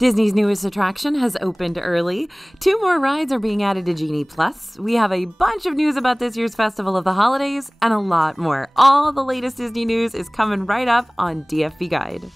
Disney's newest attraction has opened early. Two more rides are being added to Genie Plus. We have a bunch of news about this year's Festival of the Holidays and a lot more. All the latest Disney news is coming right up on DFB Guide.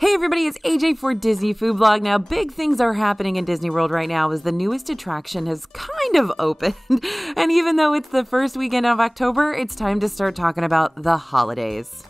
Hey everybody, it's AJ for Disney Food Blog. Now, big things are happening in Disney World right now as the newest attraction has kind of opened. And even though it's the first weekend of October, it's time to start talking about the holidays.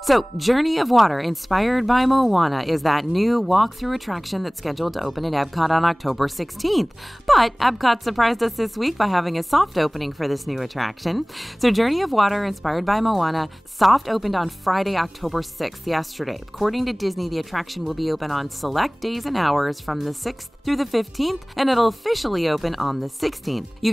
So, Journey of Water, inspired by Moana, is that new walk-through attraction that's scheduled to open at Epcot on October 16th. But Epcot surprised us this week by having a soft opening for this new attraction. So, Journey of Water, inspired by Moana, soft opened on Friday, October 6th, yesterday. According to Disney, the attraction will be open on select days and hours from the 6th through the 15th, and it'll officially open on the 16th. You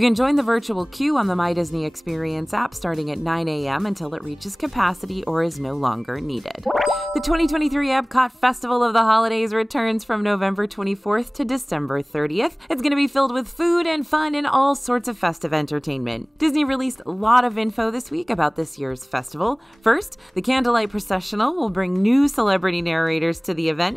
can join the virtual queue on the My Disney Experience app starting at 9 a.m. until it reaches capacity or is no longer needed. The 2023 Epcot Festival of the Holidays returns from November 24th to December 30th. It's going to be filled with food and fun and all sorts of festive entertainment. Disney released a lot of info this week about this year's festival. First, the Candlelight Processional will bring new celebrity narrators to the event,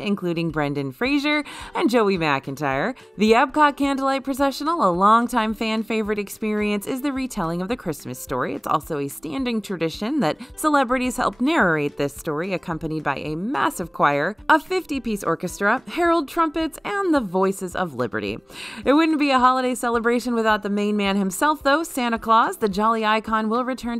including Brendan Fraser and Joey McIntyre. The Epcot Candlelight Processional, a longtime fan favorite experience, is the retelling of the Christmas story. It's also a standing tradition that celebrities help narrate this story, accompanied by a massive choir, a 50 piece orchestra, herald trumpets, and the voices of liberty. It wouldn't be a holiday celebration without the main man himself, though. Santa Claus, the jolly icon, will return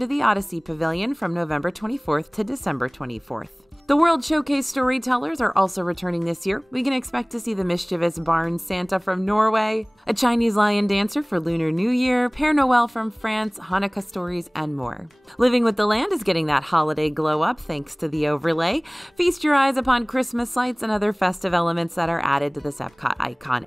to the Odyssey Pavilion from November 24th to December 24th. The World Showcase storytellers are also returning this year. We can expect to see the mischievous Barn Santa from Norway, a Chinese lion dancer for Lunar New Year, Père Noël from France, Hanukkah stories, and more. Living with the Land is getting that holiday glow up thanks to the overlay. Feast your eyes upon Christmas lights and other festive elements that are added to this Epcot icon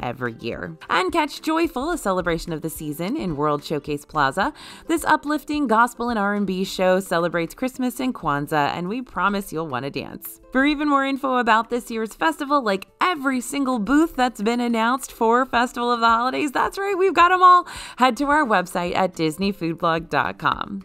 every year. And catch Joyful, a celebration of the season in World Showcase Plaza. This uplifting gospel and R&B show celebrates Christmas and Kwanzaa, and we promise you'll want to dance For even more info about this year's festival, like every single booth that's been announced for Festival of the Holidays, that's right, we've got them all, head to our website at disneyfoodblog.com.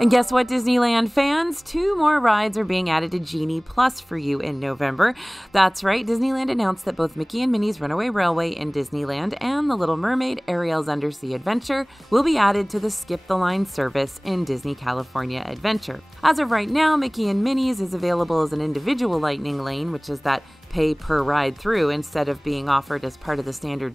And guess what, Disneyland fans? Two more rides are being added to Genie Plus for you in November. That's right, Disneyland announced that both Mickey and Minnie's Runaway Railway in Disneyland and The Little Mermaid Ariel's Undersea Adventure will be added to the Skip the Line service in Disney California Adventure. As of right now, Mickey and Minnie's is available as an individual Lightning Lane, which is that pay per ride through instead of being offered as part of the standard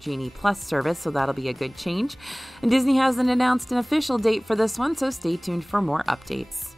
Genie Plus service, so that'll be a good change. And Disney hasn't announced an official date for this one, so stay tuned for more updates.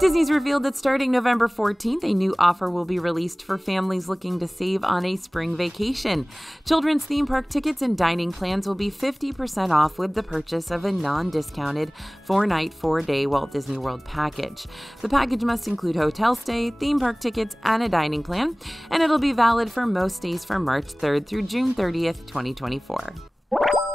Disney's revealed that starting November 14th, a new offer will be released for families looking to save on a spring vacation. Children's theme park tickets and dining plans will be 50% off with the purchase of a non discounted four night, four day Walt Disney World package. The package must include hotel stay, theme park tickets, and a dining plan, and it'll be valid for most days from March 3rd through June 30th, 2024.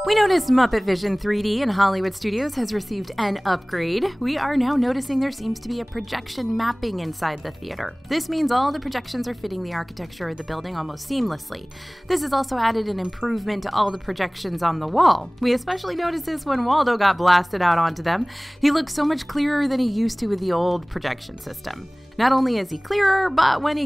We noticed Muppet Vision 3D in Hollywood Studios has received an upgrade. We are now noticing there seems to be a projection mapping inside the theater. This means all the projections are fitting the architecture of the building almost seamlessly. This has also added an improvement to all the projections on the wall. We especially noticed this when Waldo got blasted out onto them. He looks so much clearer than he used to with the old projection system. Not only is he clearer, but when he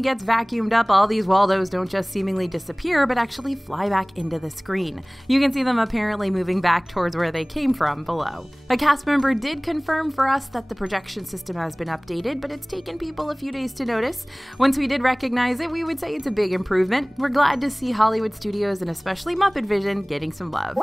gets vacuumed up, all these Waldos don't just seemingly disappear, but actually fly back into the screen. You can see them apparently moving back towards where they came from below. A cast member did confirm for us that the projection system has been updated, but it's taken people a few days to notice. Once we did recognize it, we would say it's a big improvement. We're glad to see Hollywood Studios and especially Muppet Vision getting some love.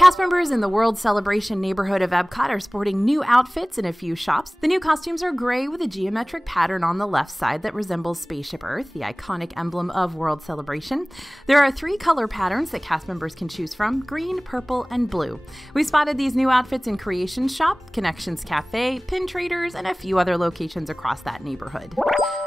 Cast members in the World Celebration neighborhood of Epcot are sporting new outfits in a few shops. The new costumes are gray with a geometric pattern on the left side that resembles Spaceship Earth, the iconic emblem of World Celebration. There are three color patterns that cast members can choose from green, purple, and blue. We spotted these new outfits in Creation Shop, Connections Cafe, Pin Traders, and a few other locations across that neighborhood.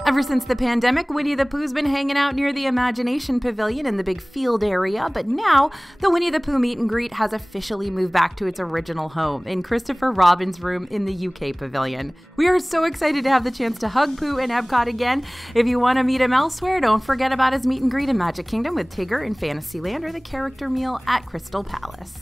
Ever since the pandemic, Winnie the Pooh's been hanging out near the Imagination Pavilion in the big field area, but now the Winnie the Pooh meet and greet has officially moved back to its original home in Christopher Robin's room in the UK Pavilion. We are so excited to have the chance to hug Pooh In Epcot again. If you want to meet him elsewhere, don't forget about his meet and greet in Magic Kingdom with Tigger in Fantasyland or the character meal at Crystal Palace.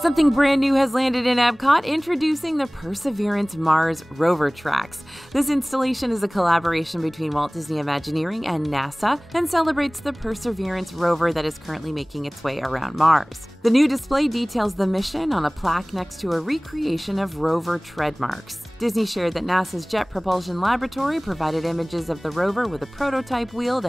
Something brand new has landed in Epcot, introducing the Perseverance Mars rover tracks. This installation is a collaboration between Walt Disney Imagineering and NASA and celebrates the Perseverance rover that is currently making its way around Mars. The new display details the mission on a plaque next to a recreation of rover tread marks. Disney shared that NASA's Jet Propulsion Laboratory provided images of the rover with a prototype wheel to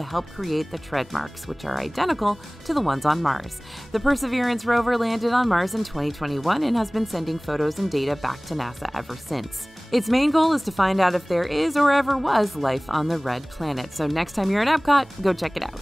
help create the tread marks, which are identical to the ones on Mars. The Perseverance rover landed on Mars in 2021 and has been sending photos and data back to NASA ever since. Its main goal is to find out if there is or ever was life on the red planet. So next time you're at Epcot, go check it out.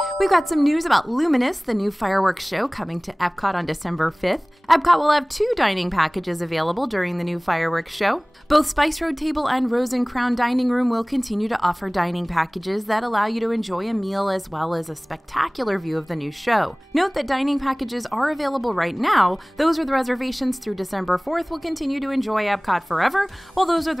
We've got some news about Luminous, the new fireworks show coming to Epcot on December 5th. Epcot will have two dining packages available during the new fireworks show. Both Spice Road Table and Rose and Crown Dining Room will continue to offer dining packages that allow you to enjoy a meal as well as a spectacular view of the new show. Note that dining packages are available right now. Those with reservations through December 4th will continue to enjoy Epcot forever, while those with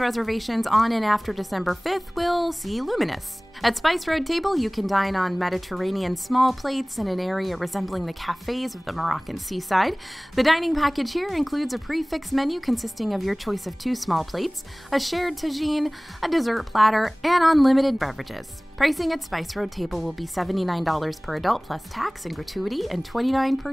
reservations on and after December 5th will see Luminous. At Spice Road Table, you can dine on Mediterranean small plates in an area resembling the cafes of the Moroccan seaside. The dining package here includes a prix fixe menu consisting of your choice of two small plates, a shared tagine, a dessert platter, and unlimited beverages. Pricing at Spice Road Table will be $79 per adult plus tax and gratuity and $29 per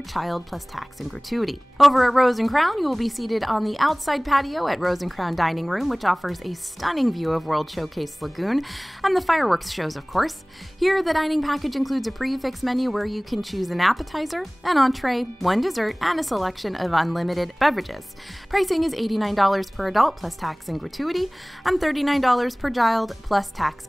child plus tax and gratuity. Over at Rose and Crown, you will be seated on the outside patio at Rose and Crown Dining Room, which offers a stunning view of World Showcase Lagoon and the fireworks shows, of course. Here, the dining package includes a prix fixe menu where you can choose an appetizer, an entree, one dessert, and a selection of unlimited beverages. Pricing is $89 per adult plus tax and gratuity and $39 per child plus tax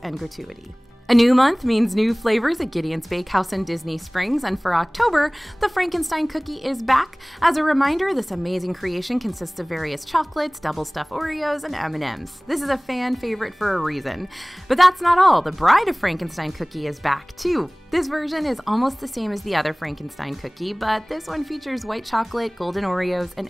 and gratuity. A new month means new flavors at Gideon's Bakehouse in Disney Springs, and for October, the Frankenstein cookie is back. As a reminder, this amazing creation consists of various chocolates, double stuffed Oreos, and M&Ms. This is a fan favorite for a reason. But that's not all. The Bride of Frankenstein cookie is back too. This version is almost the same as the other Frankenstein cookie, but this one features white chocolate, golden Oreos, and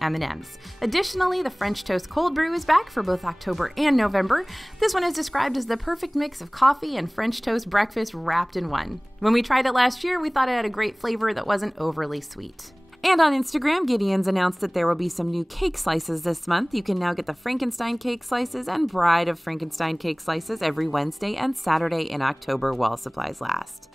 M&Ms. Additionally, the French toast cold brew is back for both October and November. This one is described as the perfect mix of coffee and French toast breakfast wrapped in one. When we tried it last year, we thought it had a great flavor that wasn't overly sweet. And on Instagram, Gideon's announced that there will be some new cake slices this month. You can now get the Frankenstein cake slices and Bride of Frankenstein cake slices every Wednesday and Saturday in October while supplies last.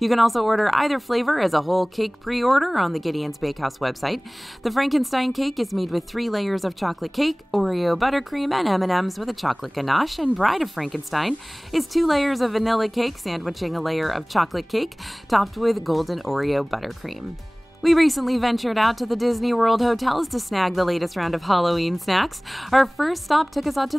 You can also order either flavor as a whole cake pre-order on the Gideon's Bakehouse website. The Frankenstein cake is made with three layers of chocolate cake, Oreo buttercream, and M&Ms with a chocolate ganache. And Bride of Frankenstein is two layers of vanilla cake sandwiching a layer of chocolate cake topped with golden Oreo buttercream. We recently ventured out to the Disney World hotels to snag the latest round of Halloween snacks. Our first stop took us out to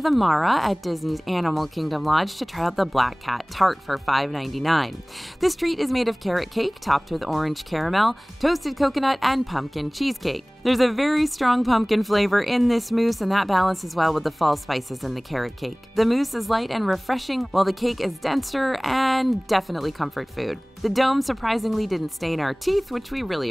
the Mara at Disney's Animal Kingdom Lodge to try out the Black Cat Tart for $5.99. This treat is made of carrot cake topped with orange caramel, toasted coconut, and pumpkin cheesecake. There's a very strong pumpkin flavor in this mousse, and that balances well with the fall spices in the carrot cake. The mousse is light and refreshing, while the cake is denser and definitely comfort food. The dome surprisingly didn't stain our teeth, which we really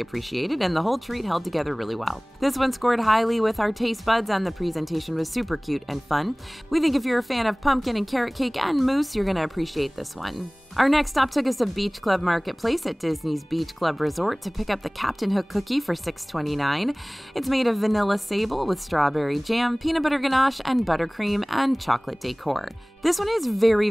appreciated, and the whole treat held together really well. This one scored highly with our taste buds, and the presentation was super cute and fun. We think if you're a fan of pumpkin and carrot cake and mousse, you're to appreciate this one. Our next stop took us to Beach Club Marketplace at Disney's Beach Club Resort to pick up the Captain Hook cookie for $6.29. It's made of vanilla sable with strawberry jam, peanut butter ganache, and buttercream, and chocolate decor. This one is very,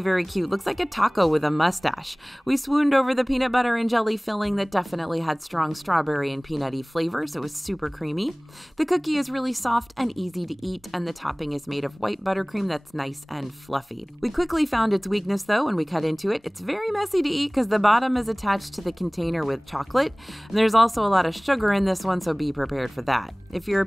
very cute. Looks like a taco with a mustache. We swooned over the peanut butter and jelly filling that definitely had strong strawberry and peanutty flavors. It was super creamy. The cookie is really soft and easy to eat, and the topping is made of white buttercream that's nice and fluffy. We quickly found its weakness though when we cut into it. It's very messy to eat because the bottom is attached to the container with chocolate, and there's also a lot of sugar in this one, so be prepared for that. If you're a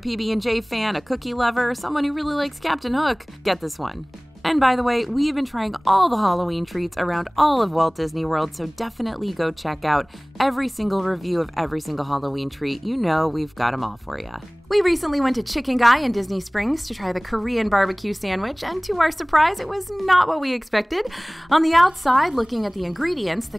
PB&J fan, a cookie lover, someone who really likes Captain Hook, get this one. And by the way, we've been trying all the Halloween treats around all of Walt Disney World, so definitely go check out every single review of every single Halloween treat. You know we've got them all for you. We recently went to Chicken Guy in Disney Springs to try the Korean barbecue sandwich, and to our surprise, it was not what we expected. On the outside, looking at the ingredients, the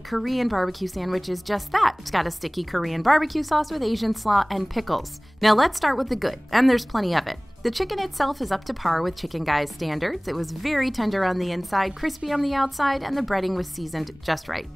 Korean barbecue sandwich is just that. It's got a sticky Korean barbecue sauce with Asian slaw and pickles. Now let's start with the good, and there's plenty of it. The chicken itself is up to par with Chicken Guy's standards. It was very tender on the inside, crispy on the outside, and the breading was seasoned just right.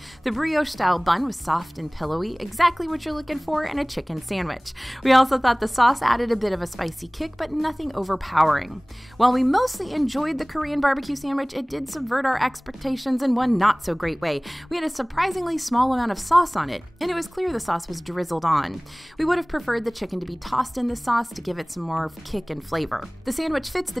The brioche style bun was soft and pillowy, exactly what you're looking for in a chicken sandwich. We also thought the sauce added a bit of a spicy kick, but nothing overpowering. While we mostly enjoyed the Korean barbecue sandwich, it did subvert our expectations in one not so great way. We had a surprisingly small amount of sauce on it, and it was clear the sauce was drizzled on. We would have preferred the chicken to be tossed in the sauce to give it some more kick and flavor. The sandwich fits the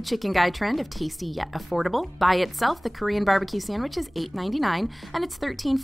chicken guy trend of tasty yet affordable. By itself, the Korean barbecue sandwich is $8.99 and it's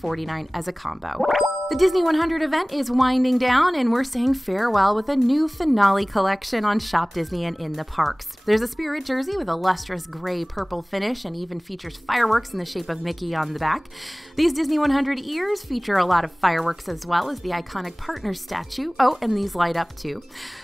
$13.49 as a combo. The Disney 100 event is winding down, and we're saying farewell with a new finale collection on Shop Disney and in the parks. There's a Spirit jersey with a lustrous gray purple finish and even features fireworks in the shape of Mickey on the back. These Disney 100 ears feature a lot of fireworks as well as the iconic Partners statue. Oh, and these light up too.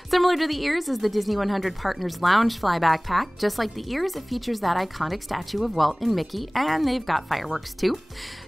Similar to the ears is the Disney 100 Partners Loungefly backpack. Just like the ears, it features that iconic statue of Walt and Mickey, and they've got fireworks too.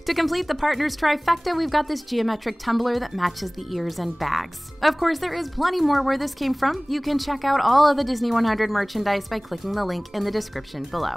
To complete the Partners trifecta, we've got this geometric tumbler that matches the ears and bags. Of course, there is plenty more where this came from. You can check out all of the Disney 100 merchandise by clicking the link in the description below.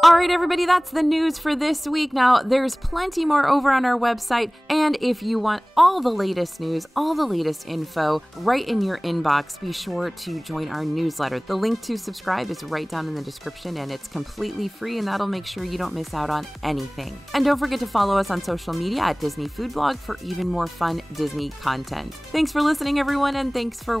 All right, everybody, that's the news for this week. Now, there's plenty more over on our website. And if you want all the latest news, all the latest info right in your inbox, be sure to join our newsletter. The link to subscribe is right down in the description and it's completely free, and that'll make sure you don't miss out on anything. And don't forget to follow us on social media at Disney Food Blog for even more fun Disney content. Thanks for listening, everyone, and thanks for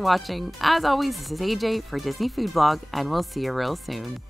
watching. As always, this is AJ for Disney Food Blog, and we'll see you real soon.